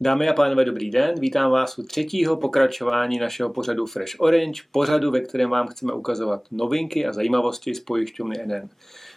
Dámy a pánové, dobrý den. Vítám vás u třetího pokračování našeho pořadu Fresh Orange, pořadu, ve kterém vám chceme ukazovat novinky a zajímavosti z pojišťovny NN.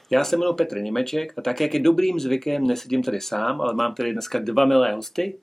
Já se jmenuji Petr Němeček a tak, jak je dobrým zvykem, nesedím tady sám, ale mám tady dneska dva milé hosty.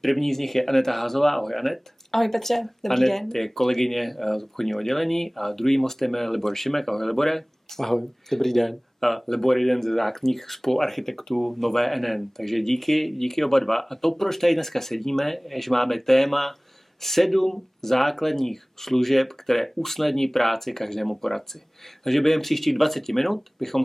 První z nich je Aneta Házová. Ahoj, Anet. Ahoj Petře, dobrý Anet den. je kolegyně eh, z obchodního oddělení a druhým hostem je Libor Šimek. Ahoj, Libore. Ahoj, dobrý den. Libor je jeden ze základních spoluarchitektů nové NN. Takže díky, díky oba dva. A to, proč tady dneska sedíme, je, že máme téma sedm základních služeb, které usnadní práci každému poradci. Takže během příštích 20 minut bychom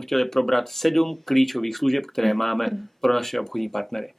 chtěli probrat sedm klíčových služeb, které máme pro naše obchodní partnery.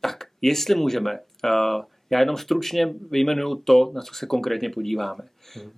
Tak, jestli můžeme, uh, já jenom stručně vyjmenuju to, na co se konkrétně podíváme.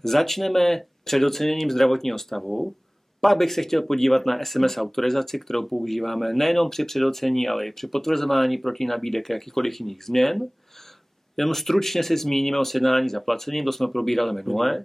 Začneme předoceněním zdravotního stavu, pak bych se chtěl podívat na SMS autorizaci, kterou používáme nejenom při předocení, ale i při potvrzování proti nabídek jakýchkoliv jiných změn. Jenom stručně si zmíníme o sjednání zaplacením, to jsme probírali minule.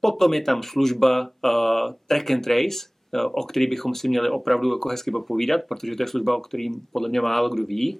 Potom je tam služba uh, Track and Trace, uh, o který bychom si měli opravdu jako hezky popovídat, protože to je služba, o kterým podle mě málo kdo ví.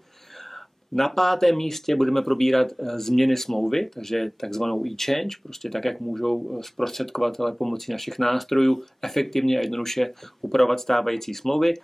Na pátém místě budeme probírat eh, změny smlouvy, takže takzvanou e-change, prostě tak, jak můžou zprostředkovatele pomocí našich nástrojů efektivně a jednoduše upravovat stávající smlouvy.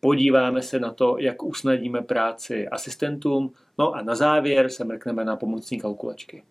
Podíváme se na to, jak usnadníme práci asistentům. No a na závěr se mrkneme na pomocní kalkulačky.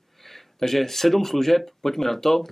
Takže sedm služeb, pojďme na to.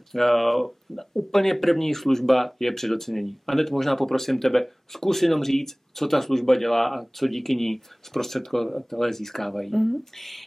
Úplně první služba je předocenění. Anet, možná poprosím tebe, zkus jenom říct, co ta služba dělá a co díky ní zprostředkovatelé získávají. Mm-hmm.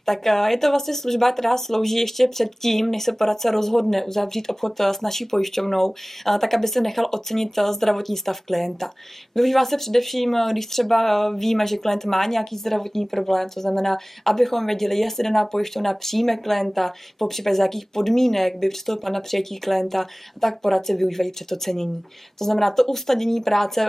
Tak uh, je to vlastně služba, která slouží ještě před tím, než se poradce rozhodne uzavřít obchod uh, s naší pojišťovnou, uh, tak aby se nechal ocenit zdravotní stav klienta. Využívá se především, když třeba víme, že klient má nějaký zdravotní problém, to znamená, abychom věděli, jestli daná pojišťovna přijme klienta, po případě za jakých podmínek by přistoupila na přijetí klienta, tak poradce využívají předocenění. To znamená, to ustadění práce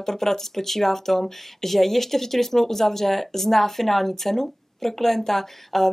pro poradce spočívá v tom, že ještě předtím, když smlouvu uzavře, zná finální cenu pro klienta,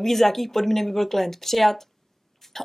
ví, za jakých podmínek by byl klient přijat,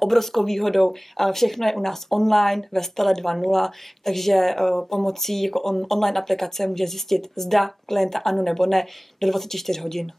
obrovskou výhodou. Všechno je u nás online ve Stele 2.0, takže pomocí jako on, online aplikace může zjistit, zda klienta ano nebo ne do 24 hodin.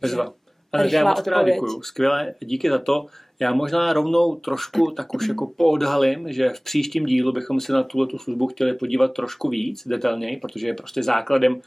Bezva. Ale já moc krát děkuju. Skvěle, díky za to. Já možná rovnou trošku tak už jako poodhalím, že v příštím dílu bychom se na tuto službu chtěli podívat trošku víc detailněji, protože je prostě základem uh,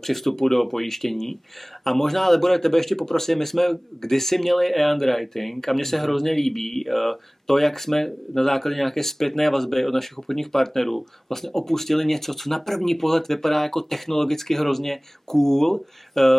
při vstupu do pojištění. A možná, ale bude tebe ještě poprosím, my jsme kdysi měli e-underwriting a mně se hrozně líbí uh, to, jak jsme na základě nějaké zpětné vazby od našich obchodních partnerů vlastně opustili něco, co na první pohled vypadá jako technologicky hrozně cool, uh,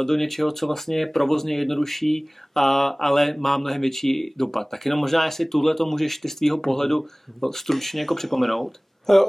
do něčeho, co vlastně je provozně jednodušší, a, ale má mnohem větší dopad. Tak jenom možná, jestli tuhle to můžeš ty z tvýho pohledu stručně jako připomenout.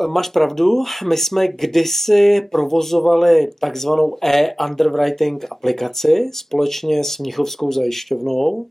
Máš pravdu, my jsme kdysi provozovali takzvanou e-underwriting aplikaci společně s Mnichovskou zajišťovnou.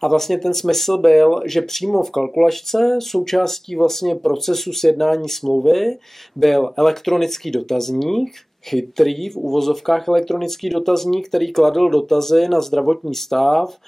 A vlastně ten smysl byl, že přímo v kalkulačce součástí vlastně procesu sjednání smlouvy byl elektronický dotazník, chytrý v uvozovkách elektronický dotazník, který kladl dotazy na zdravotní stav.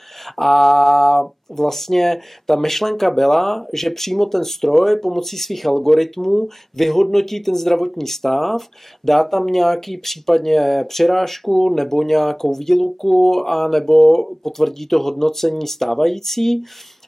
A vlastně ta myšlenka byla, že přímo ten stroj pomocí svých algoritmů vyhodnotí ten zdravotní stav, dá tam nějaký případně přirážku nebo nějakou výluku a nebo potvrdí to hodnocení stávající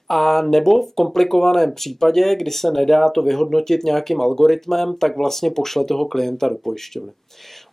a nebo v komplikovaném případě, kdy se nedá to vyhodnotit nějakým algoritmem, tak vlastně pošle toho klienta do pojišťovny.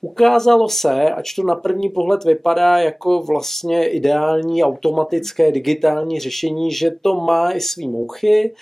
Ukázalo se, ač to na první pohled vypadá jako vlastně ideální automatické digitální řešení, že to má i svý mouchy.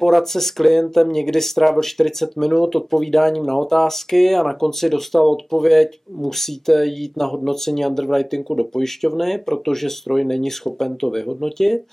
Poradce s klientem někdy strávil 40 minut odpovídáním na otázky a na konci dostal odpověď, musíte jít na hodnocení underwritingu do pojišťovny, protože stroj není schopen to vyhodnotit.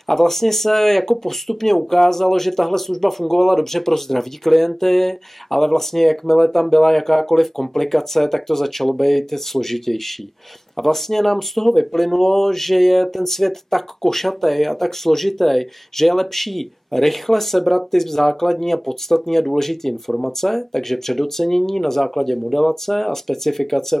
A vlastně se jako postupně ukázalo, že tahle služba fungovala dobře pro zdraví klienty, ale vlastně jakmile tam byla jakákoliv komplikace, tak to začalo být složitější. A vlastně nám z toho vyplynulo, že je ten svět tak košatý a tak složitý, že je lepší rychle sebrat ty základní a podstatní a důležité informace, takže předocenění na základě modelace a specifikace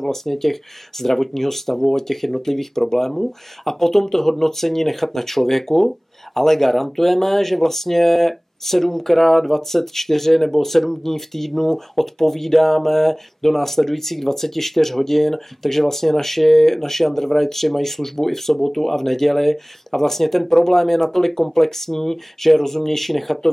vlastně těch zdravotního stavu a těch jednotlivých problémů a potom to hodnocení nechat na člověku, ale garantujeme, že vlastně 7x24 nebo 7 dní v týdnu odpovídáme do následujících 24 hodin, takže vlastně naši, naši underwriteri mají službu i v sobotu a v neděli a vlastně ten problém je natolik komplexní, že je rozumnější nechat to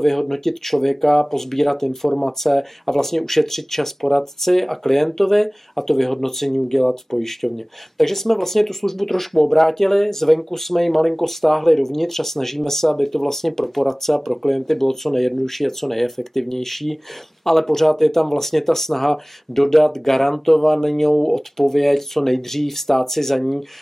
vyhodnotit člověka, pozbírat informace a vlastně ušetřit čas poradci a klientovi a to vyhodnocení udělat v pojišťovně. Takže jsme vlastně tu službu trošku obrátili, zvenku jsme ji malinko stáhli dovnitř a snažíme se, aby to vlastně pro poradce a pro klienty bylo co nejjednodušší a co nejefektivnější, ale pořád je tam vlastně ta snaha dodat garantovanou odpověď co nejdřív, stát si za ní,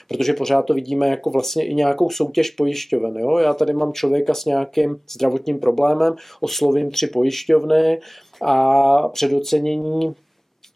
protože pořád to vidíme jako vlastně i nějakou soutěž pojišťoven. Jo? Já tady mám člověka s nějakým zdravotním problémem, oslovím tři pojišťovny a předocenění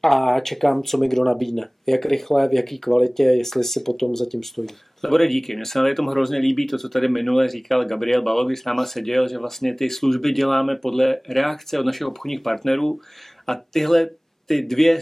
a čekám, co mi kdo nabídne. Jak rychle, v jaký kvalitě, jestli si potom zatím stojí. Dobře, díky. Mně se na tom hrozně líbí to, co tady minule říkal Gabriel Balog, když s náma seděl, že vlastně ty služby děláme podle reakce od našich obchodních partnerů a tyhle ty dvě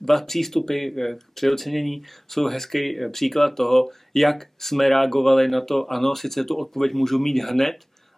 dva přístupy k předocenění jsou hezký eh, příklad toho, jak jsme reagovali na to, ano, sice tu odpověď můžu mít hned,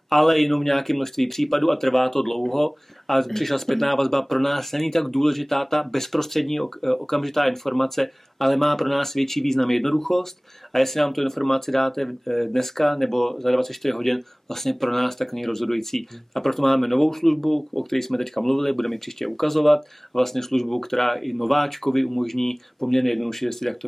ale jenom v nějakém množství případů a trvá to dlouho a přišla zpětná vazba. Pro nás není tak důležitá ta bezprostřední eh, okamžitá informace, ale má pro nás větší význam jednoduchost a jestli nám tu informaci dáte eh, dneska nebo za 24 hodin, vlastně pro nás tak není rozhodující. A proto máme novou službu, o které jsme teďka mluvili, budeme ji příště ukazovat. Vlastně službu, která i nováčkovi umožní poměrně jednoduše zjistit, jak to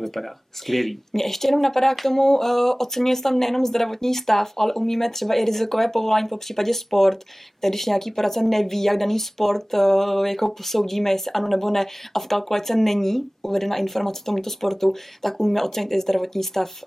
vypadá. Skvělý. Mě ještě jenom napadá k tomu, uh, oceňuje tam nejenom zdravotní stav, ale umíme třeba i rizikové povolání, po případě sport, tedy když nějaký poradce neví, jak daný sport uh, jako posoudíme, jestli ano nebo ne, a v kalkulaci není uvedena informace o tomuto sportu, tak umíme ocenit i zdravotní stav,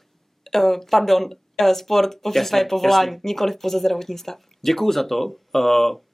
uh, pardon, uh, sport po případě povolání, jasně. nikoli pouze zdravotní stav. Děkuji za to. Uh,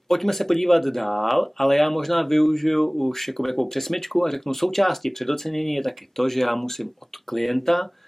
pojďme se podívat dál, ale já možná využiju už jako, jako přesmičku a řeknu, součástí předocenění je taky to, že já musím od klienta Eh,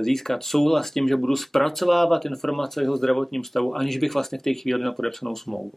získat souhlas s tím, že budu zpracovávat informace o jeho zdravotním stavu, aniž bych vlastně v té chvíli měl podepsanou smlouvu.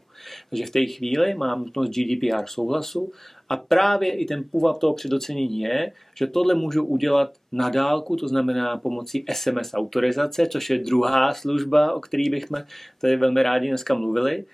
Takže v té chvíli mám nutnost GDPR souhlasu a právě i ten půvab toho předocenění je, že tohle můžu udělat na dálku, to znamená pomocí SMS autorizace, což je druhá služba, o který bychom tady velmi rádi dneska mluvili.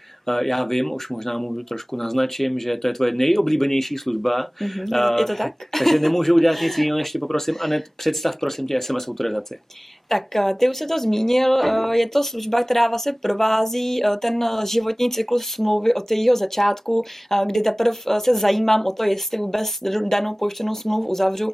Já vím, už možná můžu trošku naznačím, že to je tvoje nejoblíbenější služba. Mm-hmm, je to tak? takže nemůžu udělat nic jiného, než tě poprosím, a představ prosím tě SMS autorizaci. Tak eh, ty už se to zmínil, eh, je to služba, která vlastně provází eh, ten životní cyklus smlouvy od jejího začátku, kdy teprve se zajímám o to, jestli vůbec danou pojištěnou smlouvu uzavřu,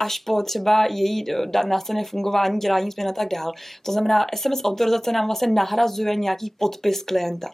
až po třeba její následné fungování, dělání změn a tak dál. To znamená, SMS autorizace nám vlastně nahrazuje nějaký podpis klienta.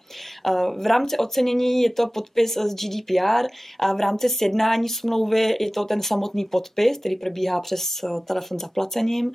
V rámci ocenění je to podpis z GDPR a v rámci sjednání smlouvy je to ten samotný podpis, který probíhá přes telefon zaplacením.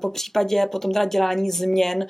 Po případě potom teda dělání změn,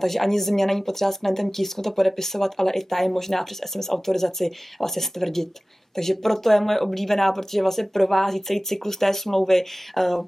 takže ani změna není potřeba s klientem tisknu to podepisovat, ale i ta je možná přes SMS autorizaci vlastně stvrdit. Takže proto je moje oblíbená, protože vlastně provází celý cyklus té smlouvy,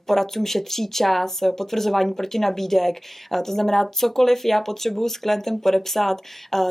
poradcům šetří čas, potvrzování proti nabídek, to znamená, cokoliv já potřebuji s klientem podepsat,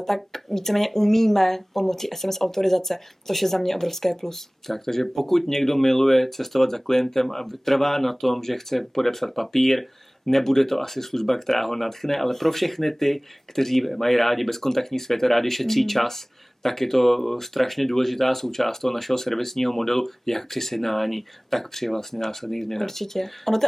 tak víceméně umíme pomocí SMS autorizace, což je za mě obrovské plus. Tak, takže pokud někdo miluje cestovat za klientem a trvá na tom, že chce podepsat papír, Nebude to asi služba, která ho nadchne, ale pro všechny ty, kteří mají rádi bezkontaktní svět, rádi šetří mm. čas, tak je to strašně důležitá součást toho našeho servisního modelu, jak při sjednání, tak při vlastně následných změnách. Určitě. Ono té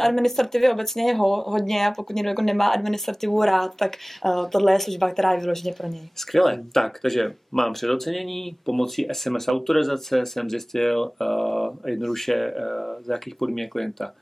administrativy obecně je ho, hodně a pokud někdo jako nemá administrativu rád, tak uh, tohle je služba, která je vyloženě pro něj. Skvěle. Tak, takže mám předocenění, pomocí SMS autorizace jsem zjistil uh, jednoduše, uh, za jakých podmínek klienta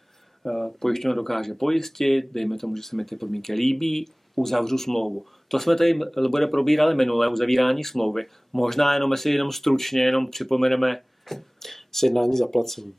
Eh, pojišťovna dokáže pojistit, dejme tomu, že se mi ty podmínky líbí, uzavřu smlouvu. To jsme tady bude probírali minulé uzavírání smlouvy. Možná jenom, jestli jenom stručně, jenom připomeneme. Sjednání zaplacení.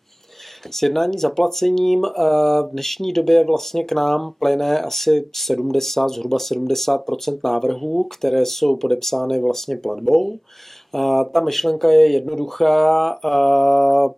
Sjednání zaplacením eh, v dnešní době vlastně k nám plyne asi 70, zhruba 70% návrhů, které jsou podepsány vlastně platbou. Ta myšlenka je jednoduchá.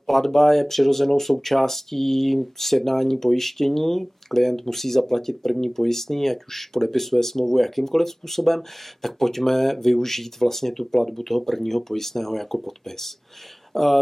Platba je přirozenou součástí sjednání pojištění. Klient musí zaplatit první pojistný, ať už podepisuje smlouvu jakýmkoliv způsobem, tak pojďme využít vlastně tu platbu toho prvního pojistného jako podpis.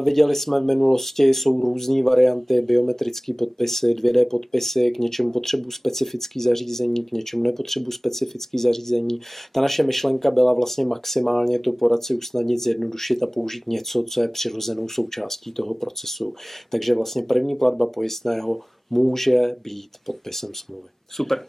Viděli jsme v minulosti, jsou různé varianty, biometrické podpisy, 2D podpisy, k něčemu potřebu specifický zařízení, k něčemu nepotřebu specifický zařízení. Ta naše myšlenka byla vlastně maximálně tu poradci usnadnit, zjednodušit a použít něco, co je přirozenou součástí toho procesu. Takže vlastně první platba pojistného může být podpisem smlouvy. Super.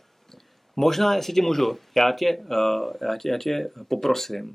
Možná, jestli ti můžu, já tě, uh, já tě, já tě poprosím,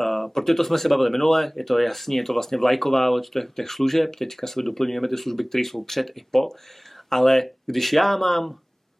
Uh, protože to jsme se bavili minule, je to jasný, je to vlastně vlajková loď těch, těch služeb, teďka se doplňujeme ty služby, které jsou před i po, ale když já mám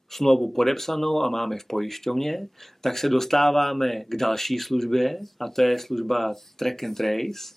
smlouvu podepsanou a máme v pojišťovně, tak se dostáváme k další službě a to je služba Track and Trace.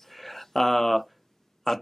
A, a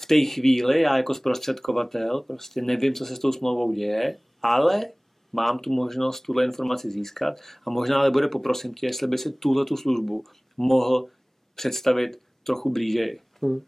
v té chvíli já jako zprostředkovatel prostě nevím, co se s tou smlouvou děje, ale mám tu možnost tuhle informaci získat a možná ale bude poprosím tě, jestli by si tuhle tu službu mohl představit trochu blíže. Hmm.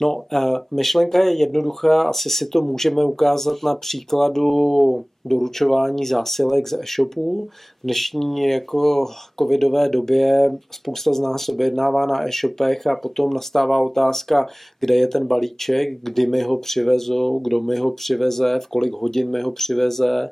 No, eh, myšlenka je jednoduchá, asi si to můžeme ukázat na příkladu doručování zásilek z e-shopů. V dnešní jako covidové době spousta z nás objednává na e-shopech a potom nastává otázka, kde je ten balíček, kdy mi ho přivezou, kdo mi ho přiveze, v kolik hodin mi ho přiveze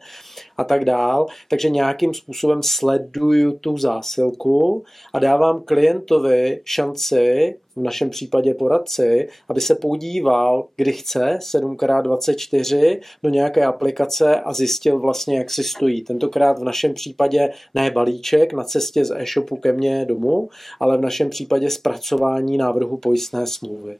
a tak dál. Takže nějakým způsobem sleduju tu zásilku a dávám klientovi šanci, v našem případě poradci, aby se podíval, kdy chce 7x24 do nějaké aplikace a zjistil vlastně, jak si stojí. Tentokrát v našem případě ne balíček na cestě z e-shopu ke mně domů, ale v našem případě zpracování návrhu pojistné smlouvy.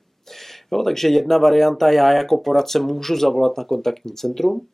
Jo, takže jedna varianta, já jako poradce můžu zavolat na kontaktní centrum,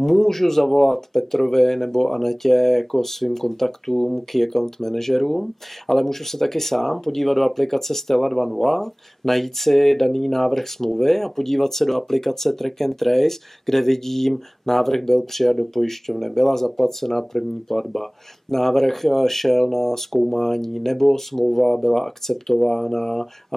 Můžu zavolat Petrovi nebo Anetě jako svým kontaktům key account manažerům, ale můžu se taky sám podívat do aplikace Stella 2.0, najít si daný návrh smlouvy a podívat se do aplikace Track and Trace, kde vidím, návrh byl přijat do pojišťovny, byla zaplacená první platba, návrh eh, šel na zkoumání nebo smlouva byla akceptována a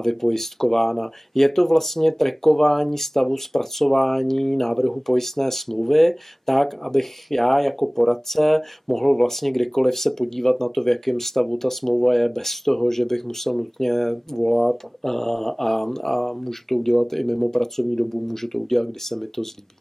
vypojistkována. Je to vlastně trackování stavu zpracování návrhu pojistné smlouvy, tak, abych já jako poradce mohl vlastně kdykoliv se podívat na to, v jakém stavu ta smlouva je, bez toho, že bych musel nutně volat a, a, a můžu to udělat i mimo pracovní dobu, můžu to udělat, když se mi to zlíbí.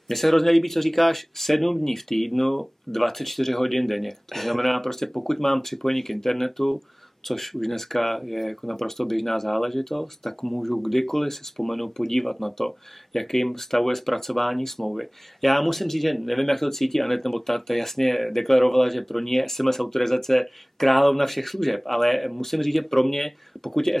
Mně se hrozně líbí, co říkáš, 7 dní v týdnu, 24 hodin denně. To znamená, prostě pokud mám připojení k internetu, což už dneska je jako naprosto běžná záležitost, tak můžu kdykoliv si vzpomenu podívat na to, jakým stavu je zpracování smlouvy. Já musím říct, že nevím, jak to cítí Anet, nebo ta, ta jasně deklarovala, že pro ní je SMS autorizace královna všech služeb, ale musím říct, že pro mě, pokud je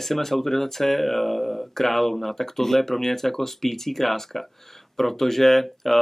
SMS autorizace eh, královna, tak tohle je pro mě něco jako spící kráska, protože uh,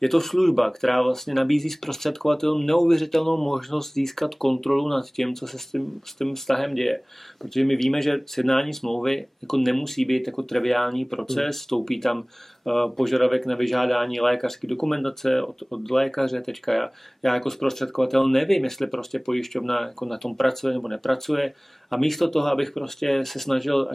je to služba, která vlastně nabízí zprostředkovatelům neuvěřitelnou možnost získat kontrolu nad tím, co se s tím, s tím vztahem děje. Protože my víme, že sjednání smlouvy jako nemusí být jako triviální proces, hmm. vstoupí tam uh, požadavek na vyžádání lékařské dokumentace od, od lékaře, teďka já, já jako zprostředkovatel nevím, jestli prostě pojišťovna jako na tom pracuje nebo nepracuje a místo toho, abych prostě se snažil a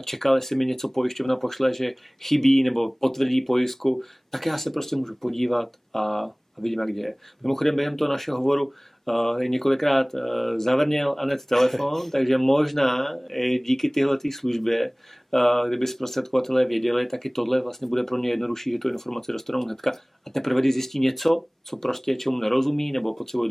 čekal, jestli mi něco pojišťovna pošle, že chybí nebo potvrdí pojistku, tak já se prostě můžu podívat a, a vidím, jak děje. Mimochodem během toho našeho hovoru uh, několikrát uh, zavrněl Anet telefon, takže možná i díky tyhle službě, uh, kdyby zprostředkovatelé věděli, tak i tohle vlastně bude pro ně jednodušší, že tu informaci dostanou hnedka. A teprve, když zjistí něco, co prostě čemu nerozumí nebo potřebuje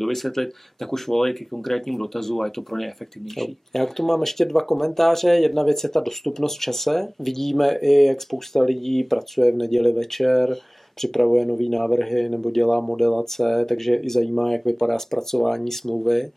dovysvětlit, tak už volají k konkrétnímu dotazu a je to pro ně efektivnější. Já k tomu mám ještě dva komentáře. Jedna věc je ta dostupnost v čase. Vidíme i, jak spousta lidí pracuje v neděli večer, připravuje nové návrhy nebo dělá modelace, takže i zajímá, jak vypadá zpracování smlouvy.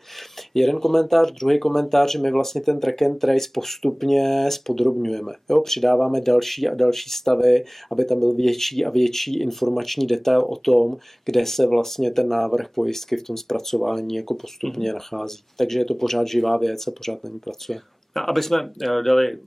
Jeden komentář, druhý komentář, že my vlastně ten track and trace postupně spodrobňujeme. Jo, přidáváme další a další stavy, aby tam byl větší a větší informační detail o tom, kde se vlastně ten návrh pojistky v tom zpracování jako postupně mm. nachází. Takže je to pořád živá věc a pořád na ní pracuje. A aby jsme eh, dali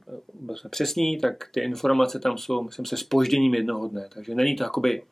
eh, jsme přesní, tak ty informace tam jsou, myslím se, spožděním jednoho dne. Takže není to jakoby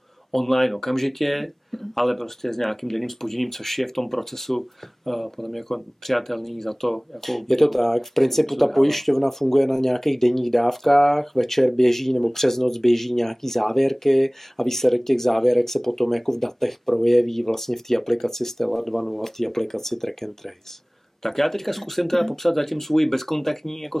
online okamžitě, ale prostě s nějakým denním spožděním, což je v tom procesu uh, podle mě jako přijatelný za to. Jako, je to tak. V principu ta pojišťovna funguje na nějakých denních dávkách, večer běží nebo přes noc běží nějaký závěrky a výsledek těch závěrek se potom jako v datech projeví vlastně v té aplikaci Stella 2.0, v té aplikaci Track and Trace. Tak já teďka zkusím teda popsat zatím svůj bezkontaktní jako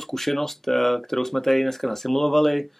zkušenost, eh, kterou jsme tady dneska nasimulovali.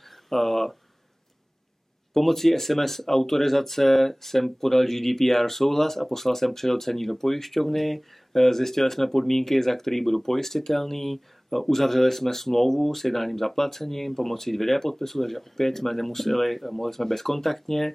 Pomocí SMS autorizace jsem podal GDPR souhlas a poslal jsem předocení do pojišťovny. Zjistili jsme podmínky, za který budu pojistitelný. Uzavřeli jsme smlouvu s jednáním zaplacením pomocí 2D podpisu, takže opět jsme nemuseli, mohli jsme bezkontaktně.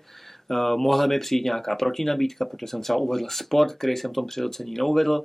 Mohla mi přijít nějaká protinabídka, protože jsem třeba uvedl sport, který jsem v tom předocení neuvedl,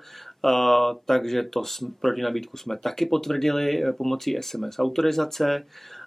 takže to protinabídku jsme taky potvrdili pomocí SMS autorizace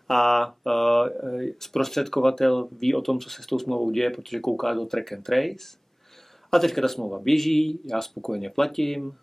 a zprostředkovatel ví o tom, co se s tou smlouvou děje, protože kouká do track and trace. A teďka ta smlouva běží, já spokojeně platím,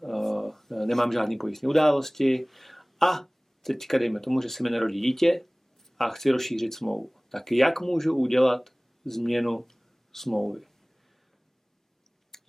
nemám žádné pojistné události a teďka dejme tomu, že se mi narodí dítě a chci rozšířit smlouvu. Tak jak můžu udělat změnu smlouvy?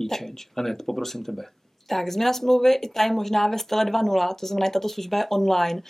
E-change. Anet, poprosím tebe. Tak, změna smlouvy i ta je možná ve stele 2.0, to znamená, že tato služba je online.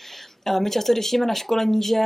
My často řešíme na školení, že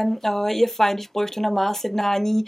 je fajn, když pojišťovna má sjednání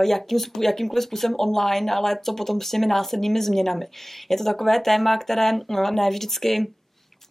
jakým, jakýmkoliv způsobem online, ale co potom s těmi následnými změnami. Je to takové téma, které ne vždycky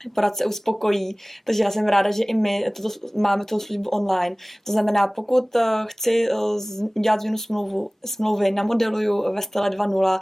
poradce uspokojí. Takže já jsem ráda, že i my toto, máme tu službu online. To znamená, pokud uh, chci uh, dělat změnu smlouvu, smlouvy, namodeluju ve stele 2.0,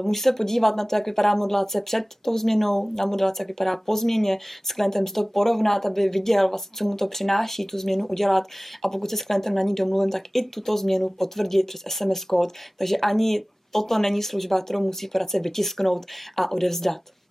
uh, můžu se podívat na to, jak vypadá modelace před tou změnou, na modelace, jak vypadá po změně, s klientem to porovnat, aby viděl, vlastně, co mu to přináší, tu změnu udělat. A pokud se s klientem na ní domluvím, tak i tuto změnu potvrdit přes SMS kód. Takže ani toto není služba, kterou musí poradce vytisknout a odevzdat.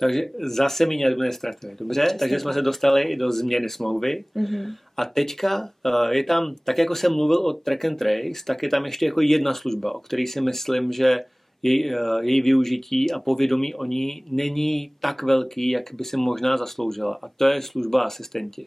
Takže zase méně administrativy. Dobře, Přesně takže jsme se dostali do změny smlouvy. Mm-hmm. A teďka uh, je tam, tak jako jsem mluvil o track and trace, tak je tam ještě jako jedna služba, o který si myslím, že její, uh, její využití a povědomí o ní není tak velký, jak by si možná zasloužila. A to je služba asistenti.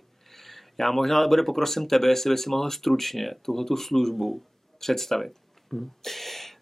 Já možná ale bude poprosím tebe, jestli by si mohl stručně tuhle službu představit. Mm.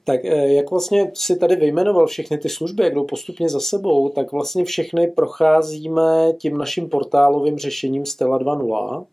Tak eh, jak vlastně si tady vyjmenoval všechny ty služby, jak jdou postupně za sebou, tak vlastně všechny procházíme tím naším portálovým řešením Stella 2.0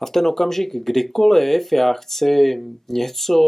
a v ten okamžik, kdykoliv já chci něco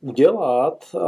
udělat eh,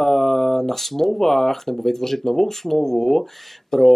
na smlouvách nebo vytvořit novou smlouvu pro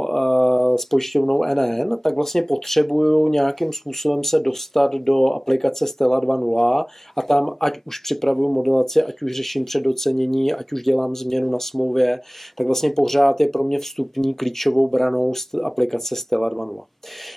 uh, s pojišťovnou NN, tak vlastně potřebuju nějakým způsobem se dostat do aplikace Stella 2.0 a tam ať už připravuju modelaci, ať už řeším předocenění, ať už dělám změnu na smlouvě, tak vlastně pořád je pro mě vstupní klíčovou branou aplikace Stella 2.0.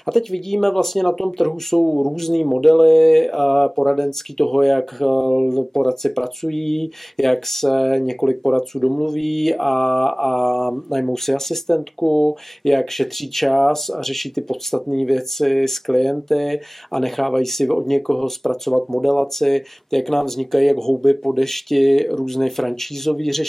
A teď vidíme vlastně na tom trhu jsou různé modely poradenský toho, jak eh, poradci pracují, jak se několik poradců domluví a, a najmou si asistentku, jak šetří čas a řeší ty podstatné věci s klienty a nechávají si od někoho zpracovat modelaci, jak nám vznikají jak houby po dešti různé francízové řešení.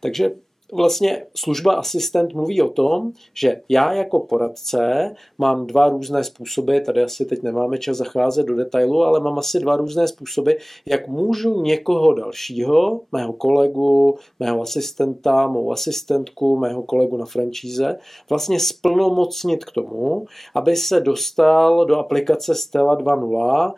Takže vlastně služba asistent mluví o tom, že já jako poradce mám dva různé způsoby, tady asi teď nemáme čas zacházet do detailu, ale mám asi dva různé způsoby, jak můžu někoho dalšího, mého kolegu, mého asistenta, mou asistentku, mého kolegu na franšíze, vlastně splnomocnit k tomu, aby se dostal do aplikace Stella 2.0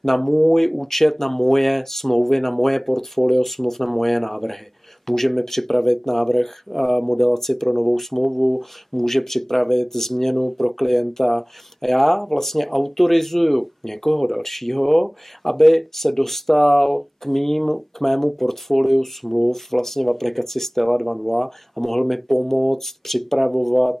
na můj účet, na moje smlouvy, na moje portfolio smluv, na moje návrhy můžeme připravit návrh modelaci pro novou smlouvu, může připravit změnu pro klienta. Já vlastně autorizuju někoho dalšího, aby se dostal k, mým, k mému portfoliu smluv vlastně v aplikaci Stella 2.0 a mohl mi pomoct připravovat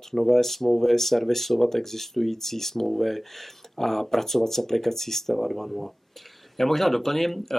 nové smlouvy, servisovat existující smlouvy a pracovat s aplikací Stella 2.0. Já možná doplním, eh,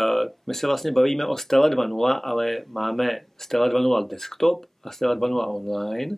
my se vlastně bavíme o Stella 2.0, ale máme Stella 2.0 desktop a Stella 2.0 online.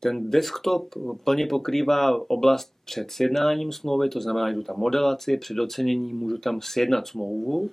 Ten desktop plně pokrývá oblast před sjednáním smlouvy, to znamená, jdu tam modelaci, předocenění, můžu tam sjednat smlouvu,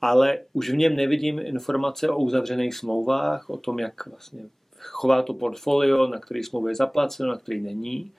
ale už v něm nevidím informace o uzavřených smlouvách, o tom, jak vlastně chová to portfolio, na který smlouvě je zaplaceno, na který není.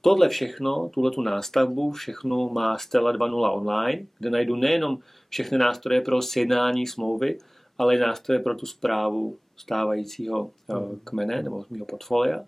Tohle všechno, tuhle tu nástavbu, všechno má Stella 2.0 online, kde najdu nejenom všechny nástroje pro sjednání smlouvy, ale i nástroje pro tu zprávu stávajícího eh, hmm. kmene nebo mého portfolia.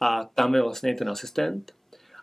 A tam je vlastně ten asistent.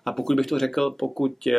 A pokud bych to řekl, pokud eh,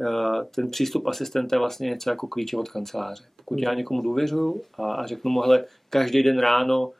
eh, ten přístup asistenta je vlastně něco jako klíče od kanceláře. Pokud já někomu důvěřuju a, a řeknu mu, hele, každý den ráno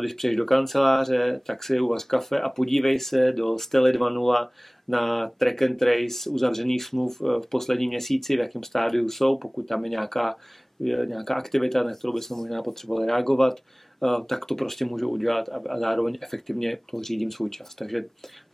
když přijdeš do kanceláře, tak si uvař kafe a podívej se do Stely 2.0 na track and trace uzavřených smluv eh, v posledním měsíci, v jakém stádiu jsou, pokud tam je nějaká, je nějaká aktivita, na kterou bychom možná potřebovali reagovat, eh, tak to prostě můžu udělat a, a zároveň efektivně to řídím svůj čas. Takže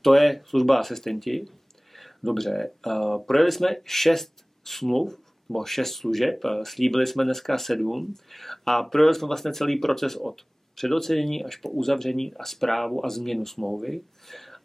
to je služba asistenti. Dobře, eh, projeli jsme šest smluv, nebo šest služeb, slíbili jsme dneska sedm a projeli jsme vlastně celý proces od předocenění až po uzavření a zprávu a změnu smlouvy.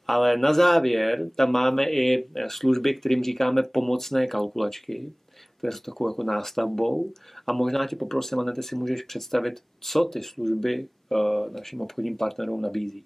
Ale na závěr tam máme i služby, kterým říkáme pomocné kalkulačky, které jsou takovou jako nástavbou. A možná tě poprosím, Anete, si můžeš představit, co ty služby uh, našim obchodním partnerům nabízí.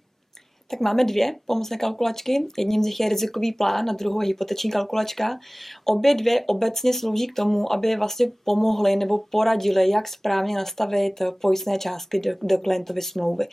Tak máme dvě pomocné kalkulačky. Jedním z nich je rizikový plán a druhou je hypoteční kalkulačka. Obě dvě obecně slouží k tomu, aby vlastně pomohly nebo poradili, jak správně nastavit pojistné částky do, do klientovy smlouvy.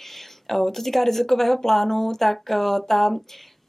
Eh, týká rizikového plánu, tak eh, ta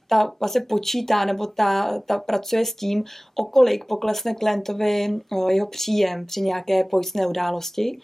ta vlastně počítá nebo ta, ta pracuje s tím, o kolik poklesne klientovi eh, jeho příjem při nějaké pojistné události.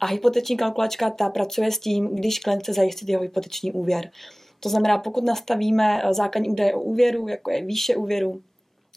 A hypoteční kalkulačka ta pracuje s tím, když klient chce zajistit jeho hypoteční úvěr. To znamená, pokud nastavíme eh, základní údaje o úvěru, jako je výše úvěru,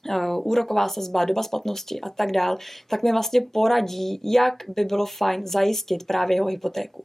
eh, úroková sazba, doba splatnosti a tak dál, tak mi vlastně poradí, jak by bylo fajn zajistit právě jeho hypotéku.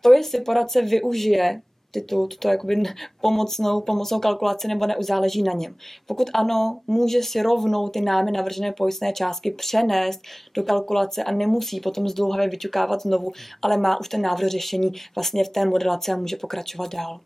To, jestli poradce využije tu, tuto jakoby pomocnou, pomocnou kalkulaci nebo neuzáleží na něm. Pokud ano, může si rovnou ty námi navržené pojistné částky přenést do kalkulace a nemusí potom zdlouhavě vyťukávat znovu, ale má už ten návrh řešení vlastně v té modelaci a může pokračovat dál.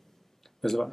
Bezva.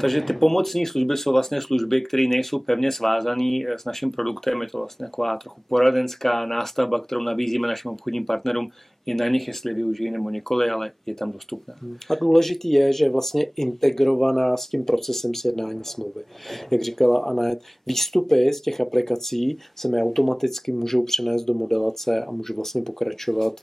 Takže ty pomocní služby jsou vlastně služby, které nejsou pevně svázané eh, s naším produktem. Je to vlastně taková trochu poradenská nástavba, kterou nabízíme našim obchodním partnerům. Je na nich, jestli využijí nebo nikoli, ale je tam dostupná. A důležitý je, že je vlastně integrovaná s tím procesem sjednání smlouvy. Jak říkala Anet, výstupy z těch aplikací se mi automaticky můžou přenést do modelace a můžu vlastně pokračovat v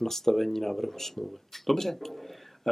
nastavení návrhu smlouvy. Dobře.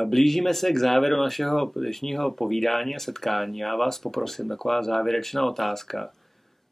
Blížíme se k závěru našeho dnešního povídání a setkání. Já vás poprosím, taková závěrečná otázka.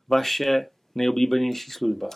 Vaše nejoblíbenější služba?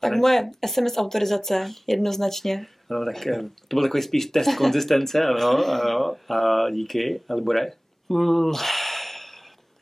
Tak moje SMS autorizace, jednoznačně. Ano, tak eh, to byl takový spíš test konzistence, ano, ano, a díky, Alibore. Hmm,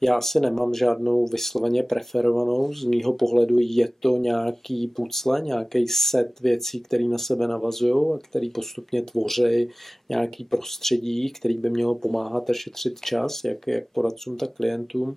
já si nemám žádnou vysloveně preferovanou. Z mýho pohledu je to nějaký pucle, nějaký set věcí, které na sebe navazují a který postupně tvoří nějaký prostředí, který by mělo pomáhat a šetřit čas, jak, jak poradcům, tak klientům.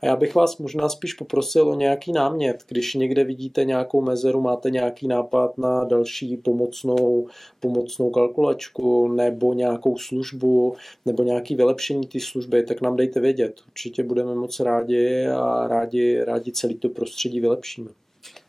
A já bych vás možná spíš poprosil o nějaký námět, když někde vidíte nějakou mezeru, máte nějaký nápad na další pomocnou, pomocnou kalkulačku nebo nějakou službu nebo nějaký vylepšení té služby, tak nám dejte vědět. Určitě budeme moc rádi a rádi, rádi celý to prostředí vylepšíme.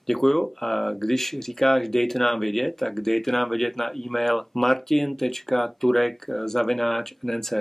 Děkuju. A když říkáš dejte nám vědět, tak dejte nám vědět na e-mail martin.turek.ncz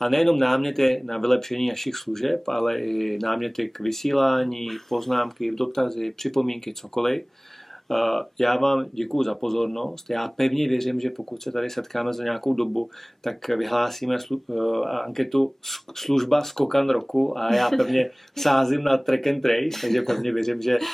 a nejenom náměty na vylepšení našich služeb, ale i náměty k vysílání, poznámky, dotazy, připomínky, cokoliv. Já vám děkuji za pozornost. Já pevně věřím, že pokud se tady setkáme za nějakou dobu, tak vyhlásíme slu- uh, anketu služba skokan roku a já pevně sázím na track and trace, takže pevně věřím, že uh,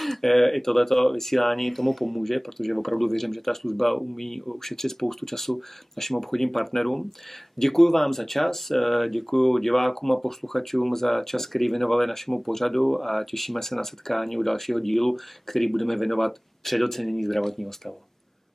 i tohleto vysílání tomu pomůže, protože opravdu věřím, že ta služba umí ušetřit spoustu času našim obchodním partnerům. Děkuji vám za čas, děkuji divákům a posluchačům za čas, který věnovali našemu pořadu a těšíme se na setkání u dalšího dílu, který budeme věnovat předocenění zdravotního stavu.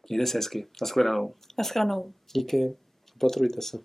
Mějte se hezky. Naschledanou. Naschledanou. Díky. Opatrujte se.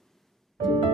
thank you